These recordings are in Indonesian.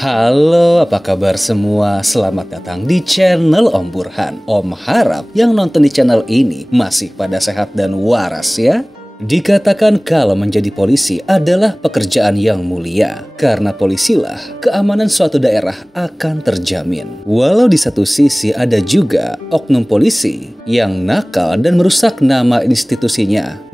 Halo, apa kabar semua? Selamat datang di channel Om Burhan. Om harap yang nonton di channel ini masih pada sehat dan waras ya. Dikatakan kalau menjadi polisi adalah pekerjaan yang mulia, karena polisilah keamanan suatu daerah akan terjamin. Walau di satu sisi ada juga oknum polisi yang nakal dan merusak nama institusinya.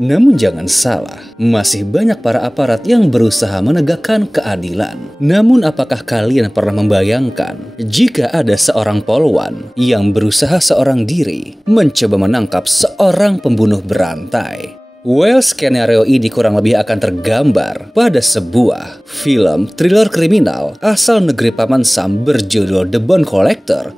Namun jangan salah, masih banyak para aparat yang berusaha menegakkan keadilan. Namun apakah kalian pernah membayangkan jika ada seorang polwan yang berusaha seorang diri mencoba menangkap seorang pembunuh berantai? Well, skenario ini kurang lebih akan tergambar pada sebuah film thriller kriminal asal negeri Paman Sam berjudul The Bone Collector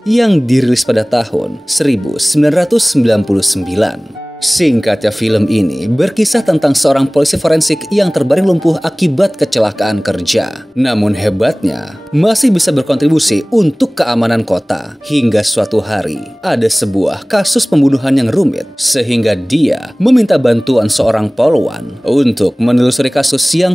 yang dirilis pada tahun 1999. Singkatnya film ini berkisah tentang seorang polisi forensik yang terbaring lumpuh akibat kecelakaan kerja. Namun hebatnya, masih bisa berkontribusi untuk keamanan kota. Hingga suatu hari, ada sebuah kasus pembunuhan yang rumit sehingga dia meminta bantuan seorang polwan untuk menelusuri kasus yang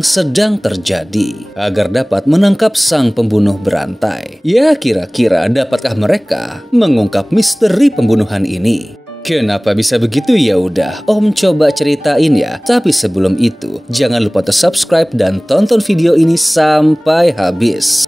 sedang terjadi agar dapat menangkap sang pembunuh berantai. Ya kira-kira dapatkah mereka mengungkap misteri pembunuhan ini? Kenapa bisa begitu ya udah, Om coba ceritain ya. Tapi sebelum itu, jangan lupa untuk subscribe dan tonton video ini sampai habis.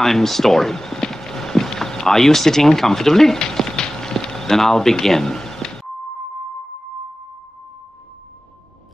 Time story. Are you sitting comfortably? Then I'll begin.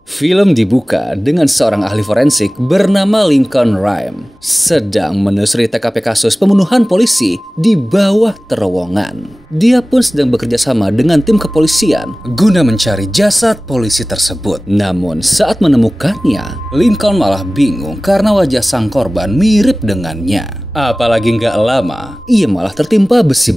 Film dibuka dengan seorang ahli forensik bernama Lincoln Rhyme sedang menelusuri TKP kasus pembunuhan polisi di bawah terowongan. Dia pun sedang bekerja sama dengan tim kepolisian guna mencari jasad polisi tersebut. Namun saat menemukannya, Lincoln malah bingung karena wajah sang korban mirip dengannya. Apalagi nggak lama, ia malah tertimpa besi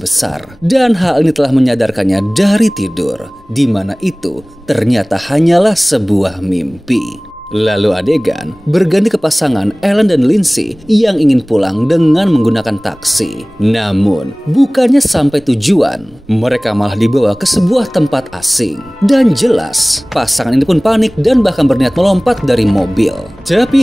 besar. Dan hal ini telah menyadarkannya dari tidur, di mana itu ternyata hanyalah sebuah mimpi. Lalu adegan berganti ke pasangan Ellen dan Lindsay yang ingin pulang dengan menggunakan taksi. Namun, bukannya sampai tujuan, mereka malah dibawa ke sebuah tempat asing. Dan jelas, pasangan ini pun panik dan bahkan berniat melompat dari mobil. Tapi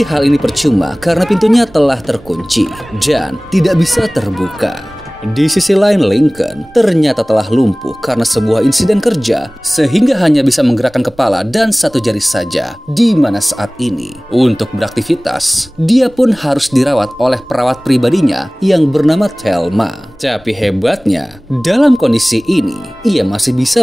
hal ini percuma karena pintunya telah terkunci dan tidak bisa terbuka. Di sisi lain Lincoln ternyata telah lumpuh karena sebuah insiden kerja sehingga hanya bisa menggerakkan kepala dan satu jari saja di mana saat ini untuk beraktivitas dia pun harus dirawat oleh perawat pribadinya yang bernama Thelma. Tapi hebatnya dalam kondisi ini ia masih bisa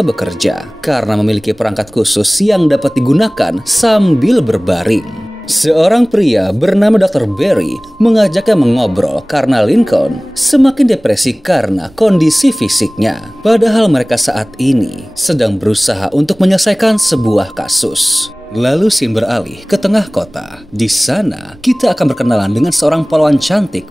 bekerja karena memiliki perangkat khusus yang dapat digunakan sambil berbaring. Seorang pria bernama Dr. Barry mengajaknya mengobrol karena Lincoln semakin depresi karena kondisi fisiknya. Padahal mereka saat ini sedang berusaha untuk menyelesaikan sebuah kasus. Lalu Sim beralih ke tengah kota. Di sana, kita akan berkenalan dengan seorang polwan cantik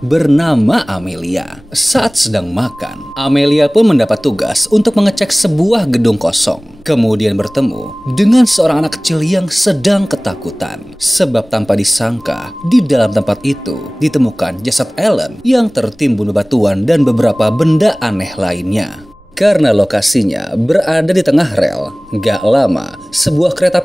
bernama Amelia. Saat sedang makan, Amelia pun mendapat tugas untuk mengecek sebuah gedung kosong. Kemudian bertemu dengan seorang anak kecil yang sedang ketakutan. Sebab tanpa disangka, di dalam tempat itu ditemukan jasad Ellen yang tertimbun bebatuan dan beberapa benda aneh lainnya. Karena lokasinya berada di tengah rel, gak lama sebuah kereta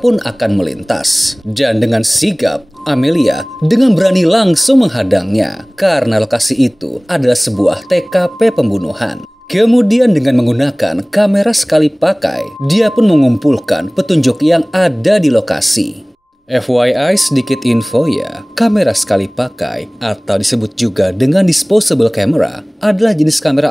pun akan melintas. Dan dengan sigap, Amelia dengan berani langsung menghadangnya karena lokasi itu adalah sebuah TKP pembunuhan. Kemudian dengan menggunakan kamera sekali pakai, dia pun mengumpulkan petunjuk yang ada di lokasi. FYI sedikit info ya, kamera sekali pakai atau disebut juga dengan disposable camera adalah jenis kamera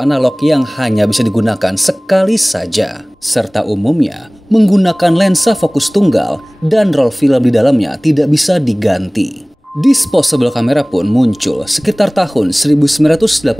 analog yang hanya bisa digunakan sekali saja. Serta umumnya menggunakan lensa fokus tunggal dan roll film di dalamnya tidak bisa diganti. Disposable kamera pun muncul sekitar tahun 1986,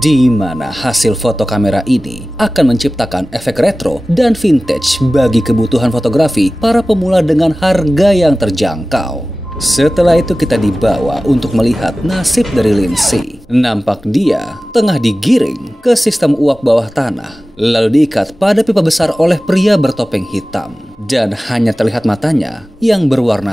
di mana hasil foto kamera ini akan menciptakan efek retro dan vintage bagi kebutuhan fotografi para pemula dengan harga yang terjangkau. Setelah itu kita dibawa untuk melihat nasib dari Lindsay. Nampak dia tengah digiring ke sistem uap bawah tanah lalu diikat pada pipa besar oleh pria bertopeng hitam. Dan hanya terlihat matanya yang berwarna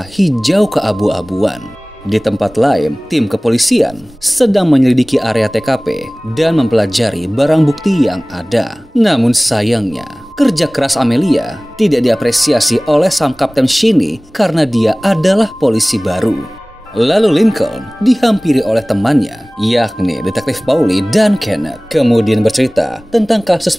hijau keabu-abuan. Di tempat lain, tim kepolisian sedang menyelidiki area TKP dan mempelajari barang bukti yang ada. Namun sayangnya, kerja keras Amelia tidak diapresiasi oleh sang Kapten Shinny karena dia adalah polisi baru. Lalu Lincoln dihampiri oleh temannya, yakni detektif Pauli dan Kenneth. Kemudian bercerita tentang kasus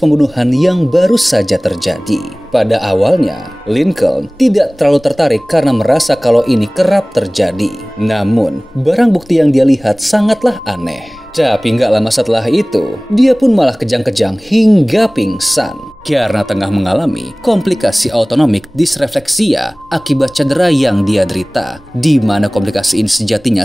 pembunuhan yang baru saja terjadi. Pada awalnya, Lincoln tidak terlalu tertarik karena merasa kalau ini kerap terjadi. Namun, barang bukti yang dia lihat sangatlah aneh. Tapi nggak lama setelah itu, dia pun malah kejang-kejang hingga pingsan karena tengah mengalami komplikasi autonomik disrefleksia akibat cedera yang dia derita, di mana komplikasi ini sejatinya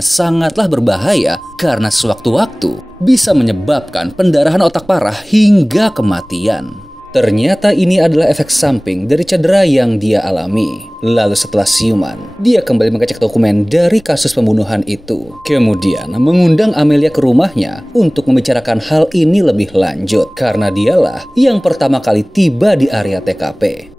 sangatlah berbahaya karena sewaktu-waktu bisa menyebabkan pendarahan otak parah hingga kematian. Ternyata ini adalah efek samping dari cedera yang dia alami. Lalu setelah siuman, dia kembali mengecek dokumen dari kasus pembunuhan itu. Kemudian mengundang Amelia ke rumahnya untuk membicarakan hal ini lebih lanjut. Karena dialah yang pertama kali tiba di area TKP.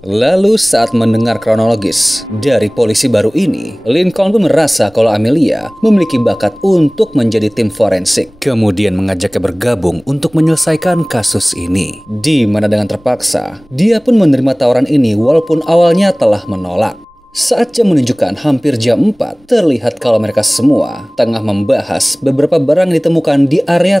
Lalu saat mendengar kronologis dari polisi baru ini, Lincoln pun merasa kalau Amelia memiliki bakat untuk menjadi tim forensik. Kemudian mengajaknya bergabung untuk menyelesaikan kasus ini. Di mana dengan terpaksa, dia pun menerima tawaran ini walaupun awalnya telah menolak. Saat jam menunjukkan hampir jam 4, terlihat kalau mereka semua tengah membahas beberapa barang ditemukan di area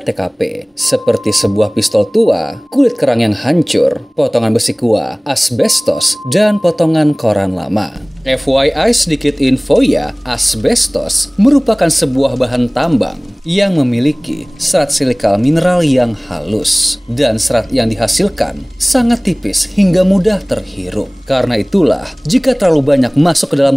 TKP, seperti sebuah pistol tua, kulit kerang yang hancur, potongan besi kuah, asbestos, dan potongan koran lama. FYI sedikit info ya, asbestos merupakan sebuah bahan tambang yang memiliki serat silikal mineral yang halus dan serat yang dihasilkan sangat tipis hingga mudah terhirup. Karena itulah, jika terlalu banyak masuk ke dalam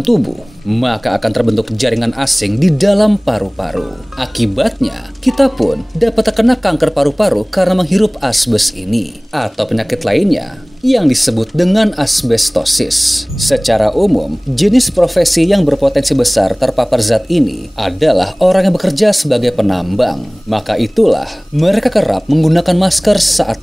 tubuh, maka akan terbentuk jaringan asing di dalam paru-paru. Akibatnya, kita pun dapat terkena kanker paru-paru karena menghirup asbes ini atau penyakit lainnya yang disebut dengan asbestosis. Secara umum, jenis profesi yang berpotensi besar terpapar zat ini adalah orang yang bekerja sebagai penambang. Maka itulah mereka kerap menggunakan masker saat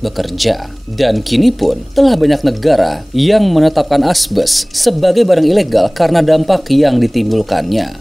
bekerja. Dan kini pun telah banyak negara yang menetapkan asbes sebagai barang ilegal karena dampak yang ditimbulkannya.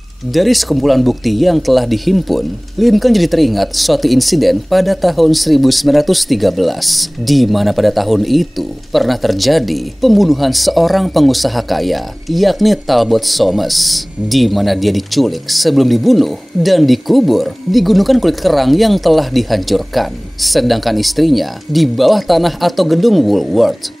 Dari sekumpulan bukti yang telah dihimpun, Lincoln jadi teringat suatu insiden pada tahun 1913, di mana pada tahun itu pernah terjadi pembunuhan seorang pengusaha kaya, yakni Talbot Somers, di mana dia diculik sebelum dibunuh dan dikubur di gunungan kulit kerang yang telah dihancurkan, sedangkan istrinya di bawah tanah atau gedung Woolworth.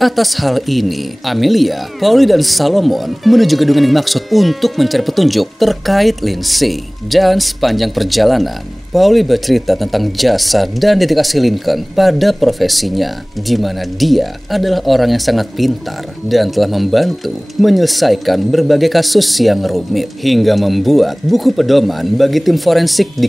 Atas hal ini, Amelia, Pauli, dan Salomon menuju gedung yang dimaksud untuk mencari petunjuk terkait Lindsay. Dan sepanjang perjalanan, Pauli bercerita tentang jasa dan dedikasi Lincoln pada profesinya, di mana dia adalah orang yang sangat pintar dan telah membantu menyelesaikan berbagai kasus yang rumit, hingga membuat buku pedoman bagi tim forensik di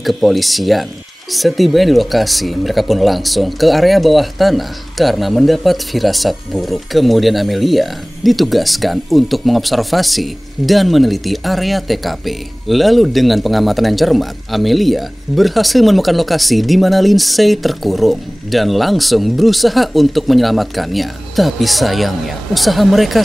kepolisian. Setibanya di lokasi, mereka pun langsung ke area bawah tanah karena mendapat firasat buruk. Kemudian Amelia ditugaskan untuk mengobservasi dan meneliti area TKP. Lalu dengan pengamatan yang cermat, Amelia berhasil menemukan lokasi di mana Lindsay terkurung dan langsung berusaha untuk menyelamatkannya. Tapi sayangnya, usaha mereka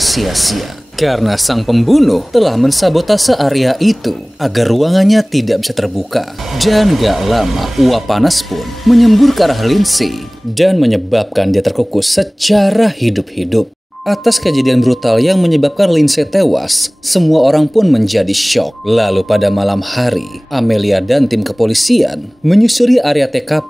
sia-sia karena sang pembunuh telah mensabotase area itu agar ruangannya tidak bisa terbuka. Dan gak lama, uap panas pun menyembur ke arah Lindsay dan menyebabkan dia terkukus secara hidup-hidup. Atas kejadian brutal yang menyebabkan Lindsay tewas, semua orang pun menjadi shock. Lalu pada malam hari, Amelia dan tim kepolisian menyusuri area TKP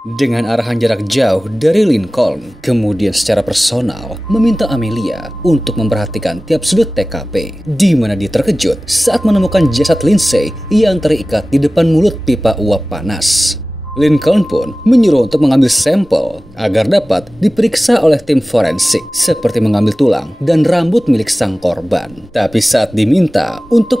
dengan arahan jarak jauh dari Lincoln. Kemudian secara personal meminta Amelia untuk memperhatikan tiap sudut TKP, di mana dia terkejut saat menemukan jasad Lindsay yang terikat di depan mulut pipa uap panas. Lincoln pun menyuruh untuk mengambil sampel agar dapat diperiksa oleh tim forensik seperti mengambil tulang dan rambut milik sang korban. Tapi saat diminta untuk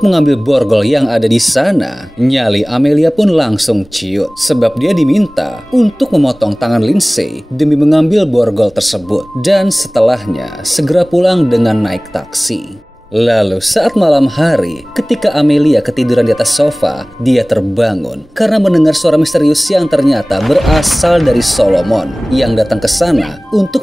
mengambil borgol yang ada di sana, nyali Amelia pun langsung ciut sebab dia diminta untuk memotong tangan Lindsay demi mengambil borgol tersebut dan setelahnya segera pulang dengan naik taksi. Lalu saat malam hari, ketika Amelia ketiduran di atas sofa, dia terbangun karena mendengar suara misterius yang ternyata berasal dari Solomon yang datang ke sana untuk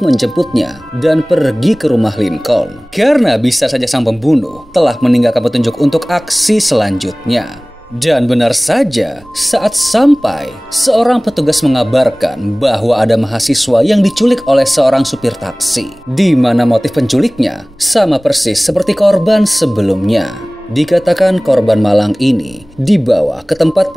menjemputnya dan pergi ke rumah Lincoln. Karena bisa saja sang pembunuh telah meninggalkan petunjuk untuk aksi selanjutnya. Dan benar saja, saat sampai, seorang petugas mengabarkan bahwa ada mahasiswa yang diculik oleh seorang supir taksi, di mana motif penculiknya sama persis seperti korban sebelumnya. Dikatakan korban malang ini dibawa ke tempat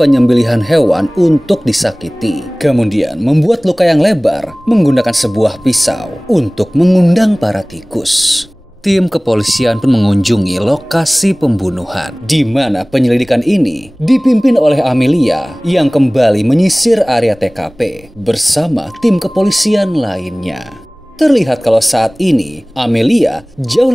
penyembelihan hewan untuk disakiti. Kemudian membuat luka yang lebar menggunakan sebuah pisau untuk mengundang para tikus tim kepolisian pun mengunjungi lokasi pembunuhan, di mana penyelidikan ini dipimpin oleh Amelia yang kembali menyisir area TKP bersama tim kepolisian lainnya. Terlihat kalau saat ini Amelia jauh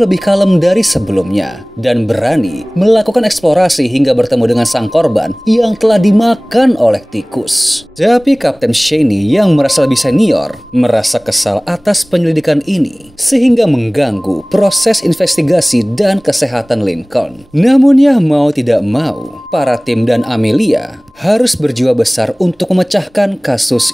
lebih kalem dari sebelumnya dan berani melakukan eksplorasi hingga bertemu dengan sang korban yang telah dimakan oleh tikus. Tapi Kapten Shaney yang merasa lebih senior merasa kesal atas penyelidikan ini sehingga mengganggu proses investigasi dan kesehatan Lincoln. Namun ya mau tidak mau, para tim dan Amelia harus berjiwa besar untuk memecahkan kasus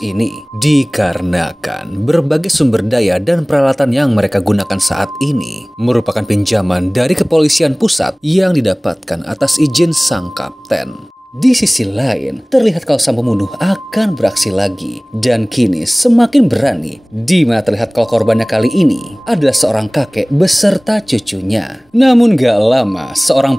ini. Dikarenakan berbagai sumber daya dan peralatan yang mereka gunakan saat ini merupakan pinjaman dari kepolisian pusat yang didapatkan atas izin sang kapten. Di sisi lain, terlihat kalau sang pembunuh akan beraksi lagi dan kini semakin berani. Di mana terlihat kalau korbannya kali ini adalah seorang kakek beserta cucunya. Namun gak lama, seorang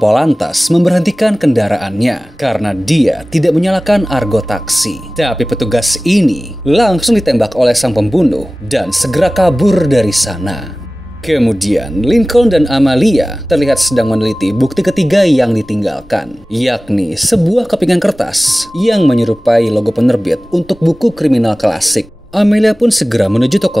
polantas memberhentikan kendaraannya karena dia tidak menyalakan argo taksi. Tapi petugas ini langsung ditembak oleh sang pembunuh dan segera kabur dari sana. Kemudian, Lincoln dan Amalia terlihat sedang meneliti bukti ketiga yang ditinggalkan, yakni sebuah kepingan kertas yang menyerupai logo penerbit untuk buku kriminal klasik. Amelia pun segera menuju toko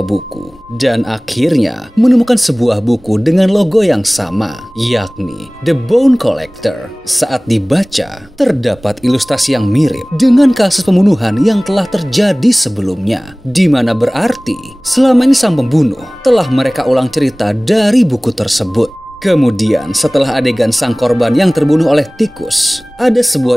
buku dan akhirnya menemukan sebuah buku dengan logo yang sama, yakni The Bone Collector. Saat dibaca, terdapat ilustrasi yang mirip dengan kasus pembunuhan yang telah terjadi sebelumnya, di mana berarti selama ini sang pembunuh telah mereka ulang cerita dari buku tersebut. Kemudian setelah adegan sang korban yang terbunuh oleh tikus, ada sebuah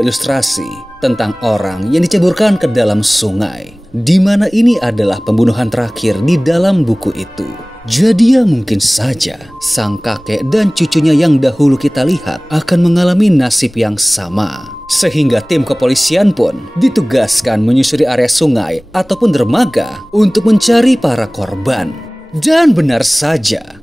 ilustrasi tentang orang yang diceburkan ke dalam sungai, di mana ini adalah pembunuhan terakhir di dalam buku itu. Jadi ya mungkin saja sang kakek dan cucunya yang dahulu kita lihat akan mengalami nasib yang sama. Sehingga tim kepolisian pun ditugaskan menyusuri area sungai ataupun dermaga untuk mencari para korban. Dan benar saja,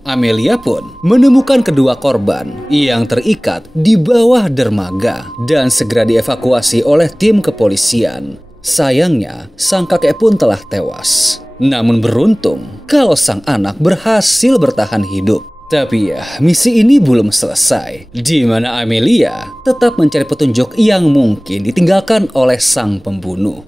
Amelia pun menemukan kedua korban yang terikat di bawah dermaga dan segera dievakuasi oleh tim kepolisian. Sayangnya, sang kakek pun telah tewas. Namun beruntung kalau sang anak berhasil bertahan hidup. Tapi ya, misi ini belum selesai, di mana Amelia tetap mencari petunjuk yang mungkin ditinggalkan oleh sang pembunuh.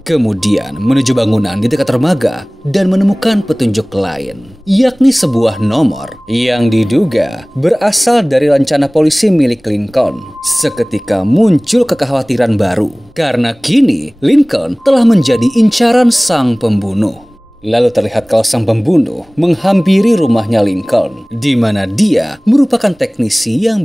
Kemudian menuju bangunan di dekat dermaga dan menemukan petunjuk lain, yakni sebuah nomor yang diduga berasal dari rencana polisi milik Lincoln. Seketika muncul kekhawatiran baru, karena kini Lincoln telah menjadi incaran sang pembunuh. Lalu terlihat kalau sang pembunuh menghampiri rumahnya Lincoln, di mana dia merupakan teknisi yang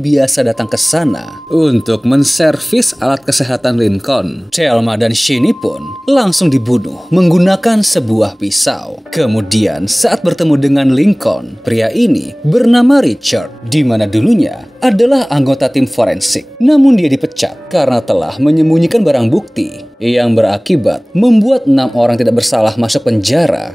biasa datang ke sana untuk menservis alat kesehatan Lincoln. Thelma dan Shinny pun langsung dibunuh menggunakan sebuah pisau. Kemudian saat bertemu dengan Lincoln, pria ini bernama Richard, di mana dulunya adalah anggota tim forensik. Namun dia dipecat karena telah menyembunyikan barang bukti yang berakibat membuat enam orang tidak bersalah masuk penjara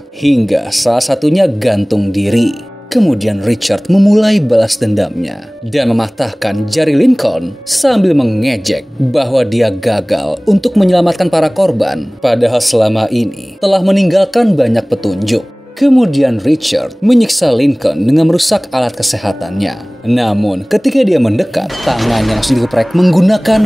hingga salah satunya gantung diri. Kemudian Richard memulai balas dendamnya dan mematahkan jari Lincoln sambil mengejek bahwa dia gagal untuk menyelamatkan para korban padahal selama ini telah meninggalkan banyak petunjuk. Kemudian Richard menyiksa Lincoln dengan merusak alat kesehatannya. Namun ketika dia mendekat, tangannya langsung dikeprek menggunakan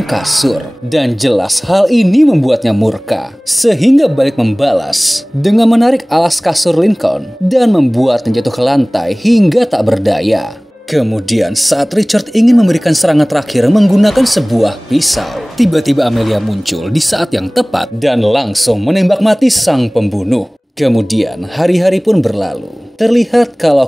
kasur. Dan jelas hal ini membuatnya murka. Sehingga balik membalas dengan menarik alas kasur Lincoln dan membuatnya jatuh ke lantai hingga tak berdaya. Kemudian saat Richard ingin memberikan serangan terakhir menggunakan sebuah pisau, tiba-tiba Amelia muncul di saat yang tepat dan langsung menembak mati sang pembunuh. Kemudian hari-hari pun berlalu. Terlihat kalau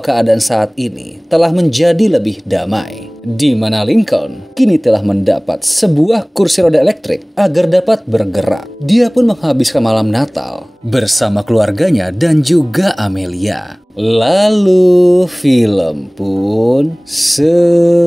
keadaan saat ini telah menjadi lebih damai. di mana Lincoln kini telah mendapat sebuah kursi roda elektrik agar dapat bergerak. Dia pun menghabiskan malam Natal bersama keluarganya dan juga Amelia. Lalu film pun selesai.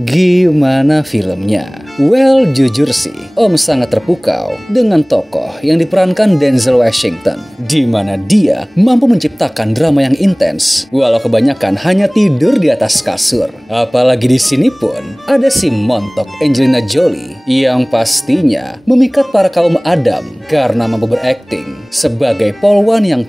Gimana filmnya? Well, jujur sih, Om sangat terpukau dengan tokoh yang diperankan Denzel Washington, di mana dia mampu menciptakan drama yang intens, walau kebanyakan hanya tidur di atas kasur. Apalagi di sini pun ada si montok Angelina Jolie yang pastinya memikat para kaum Adam karena mampu berakting sebagai polwan yang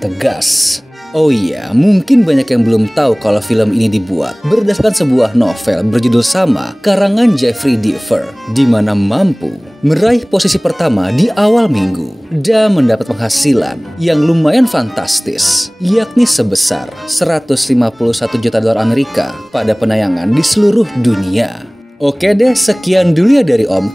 tegas. Oh iya, mungkin banyak yang belum tahu kalau film ini dibuat berdasarkan sebuah novel berjudul sama karangan Jeffrey Deaver, di mana mampu meraih posisi pertama di awal minggu dan mendapat penghasilan yang lumayan fantastis, yakni sebesar 151 juta dolar Amerika pada penayangan di seluruh dunia. Oke deh, sekian dulu ya dari Om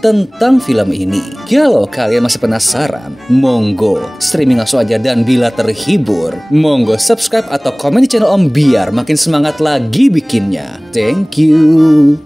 tentang film ini. Kalau kalian masih penasaran, monggo streaming langsung aja dan bila terhibur, monggo subscribe atau komen di channel Om biar makin semangat lagi bikinnya. Thank you.